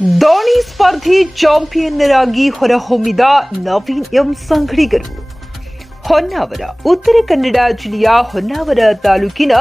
ದೋಣಿ ಸ್ಪರ್ಧಿ ಚಾಂಪಿಯನ್ನರಾಗಿ ಹೊರಹೊಮ್ಮಿದ ನವೀನ್ ಎಂ ಸಂಗಡಿಗರು ಹೊನ್ನಾವರ, ಉತ್ತರ ಕನ್ನಡ ಜಿಲ್ಲೆಯ ಹೊನ್ನಾವರ ತಾಲೂಕಿನ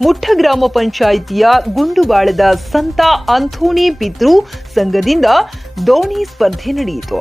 ಮುಠ ಗ್ರಾಮ ಪಂಚಾಯಿತಿಯ ಗುಂಡುಬಾಳದ ಸಂತ ಅಂಥೋಣಿ ಪಿತೃ ಸಂಘದಿಂದ ದೋಣಿ ಸ್ಪರ್ಧೆ ನಡೆಯಿತು.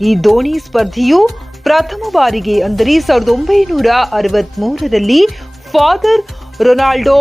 ಈ ದೋಣಿ ಸ್ಪರ್ಧೆಯು ಪ್ರಥಮ ಬಾರಿಗೆ ಅಂದರೆ ಸಾವಿರದ ಒಂಬೈನೂರ ಅರವತ್ಮೂರರಲ್ಲಿ ಫಾದರ್ ರೊನಾಲ್ಡೋ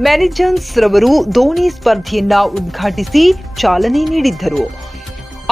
ಮ್ಯಾನಿಜನ್ಸ್ ರವರು ದೋಣಿ ಸ್ಪರ್ಧೆಯನ್ನ ಉದ್ಘಾಟಿಸಿ ಚಾಲನೆ ನೀಡಿದ್ದರು.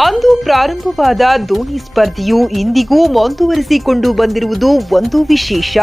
ಅಂದು ಪ್ರಾರಂಭವಾದ ದೋಣಿ ಸ್ಪರ್ಧೆಯು ಇಂದಿಗೂ ಮುಂದುವರಿಸಿಕೊಂಡು ಬಂದಿರುವುದು ಒಂದು ವಿಶೇಷ.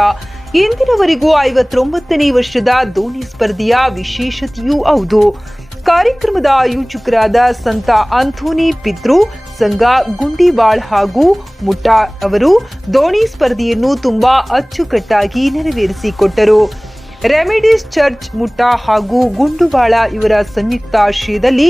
ಇಂದಿನವರೆಗೂ ಐವತ್ತೊಂಬತ್ತನೇ ವರ್ಷದ ದೋಣಿ ಸ್ಪರ್ಧೆಯ ವಿಶೇಷತೆಯೂ ಹೌದು. ಕಾರ್ಯಕ್ರಮದ ಆಯೋಜಕರಾದ ಸಂತ ಅಂಥೋನಿ ಪಿತೃ ಸಂಘ ಗುಂಡಿವಾಳ್ ಹಾಗೂ ಮುಟ್ಟಾ ಅವರು ದೋಣಿ ಸ್ಪರ್ಧೆಯನ್ನು ತುಂಬಾ ಅಚ್ಚುಕಟ್ಟಾಗಿ ನೆರವೇರಿಸಿಕೊಟ್ಟರು. ರೆಮಿಡೀಸ್ ಚರ್ಚ್ ಮುಟ್ಟ ಹಾಗೂ ಗುಂಡುಬಾಳ ಇವರ ಸಂಯುಕ್ತ ಆಶ್ರಯದಲ್ಲಿ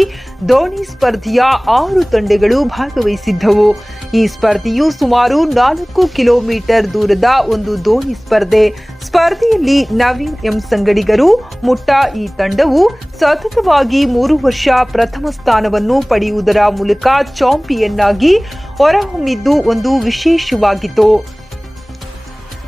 ದೋಣಿ ಸ್ಪರ್ಧೆಯ ಆರು ತಂಡಗಳು ಭಾಗವಹಿಸಿದ್ದವು. ಈ ಸ್ಪರ್ಧೆಯು ಸುಮಾರು ನಾಲ್ಕು ಕಿಲೋಮೀಟರ್ ದೂರದ ಒಂದು ದೋಣಿ ಸ್ಪರ್ಧೆ. ಸ್ಪರ್ಧೆಯಲ್ಲಿ ನವೀನ್ ಎಂ ಸಂಗಡಿಗರು ಮುಟ್ಟ ಈ ತಂಡವು ಸತತವಾಗಿ ಮೂರು ವರ್ಷ ಪ್ರಥಮ ಸ್ಥಾನವನ್ನು ಪಡೆಯುವುದರ ಮೂಲಕ ಚಾಂಪಿಯನ್ ಆಗಿ ಹೊರಹೊಮ್ಮಿದ್ದು ಒಂದು ವಿಶೇಷವಾಗಿತ್ತು.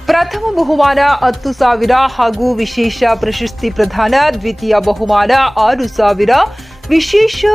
ಪ್ರಥಮ ಬಹುಮಾನ ಹತ್ತು ಸಾವಿರ ಹಾಗೂ ವಿಶೇಷ ಪ್ರಶಸ್ತಿ ಪ್ರಧಾನ ದ್ವಿತೀಯ ಬಹುಮಾನ ಆರು ಸಾವಿರ, ವಿಶೇಷ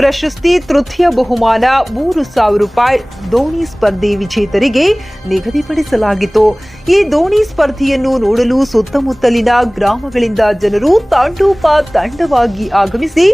ಪ್ರಶಸ್ತಿ ತೃತೀಯ ಬಹುಮಾನ ಮೂರು ಸಾವಿರ ರೂಪಾಯಿ ದೋಣಿ ಸ್ಪರ್ಧೆ ವಿಜೇತರಿಗೆ ನಿಗದಿಪಡಿಸಲಾಗಿತ್ತು. ಈ ದೋಣಿ ಸ್ಪರ್ಧೆಯನ್ನು ನೋಡಲು ಸುತ್ತಮುತ್ತಲಿನ ಗ್ರಾಮಗಳಿಂದ ಜನರು ತಂಡೋಪ ತಂಡವಾಗಿ ಆಗಮಿಸಿ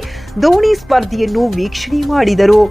ದೋಣಿ ಸ್ಪರ್ಧೆಯನ್ನು ವೀಕ್ಷಣೆ ಮಾಡಿದರು.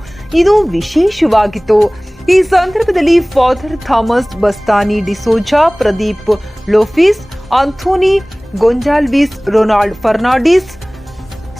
ಇದು ವಿಶೇಷವಾಗಿತ್ತು. ಈ ಸಂದರ್ಭದಲ್ಲಿ ಫಾದರ್ ಥಾಮಸ್ ಬಸ್ತಾನಿ ಡಿಸೋಜಾ ಪ್ರದೀಪ್ ಲೋಫಿಸ್ ಆಂಥೋನಿ ಗೊಂಜಾಲ್ವಿಸ್ ರೊನಾಲ್ಡ್ ಫರ್ನಾಂಡಿಸ್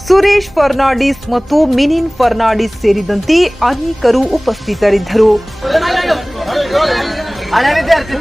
ಸುರೇಶ್ ಫರ್ನಾಂಡಿಸ್ ಮತ್ತು ಮಿನಿನ್ ಫರ್ನಾಂಡಿಸ್ ಸೇರಿದಂತೆ ಅನೇಕರು ಉಪಸ್ಥಿತರಿದ್ದರು ಹಳೆ ವಿದ್ಯಾರ್ಥಿ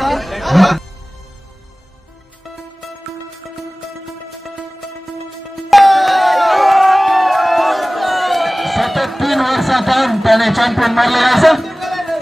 सतत तीन वर्षाचा त्याने चॅम्पियन मारलेला असं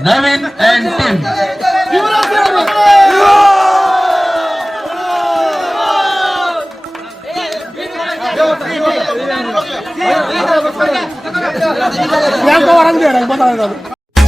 And Tim.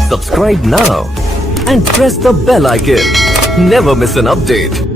Subscribe now and press the bell icon. Never miss an update.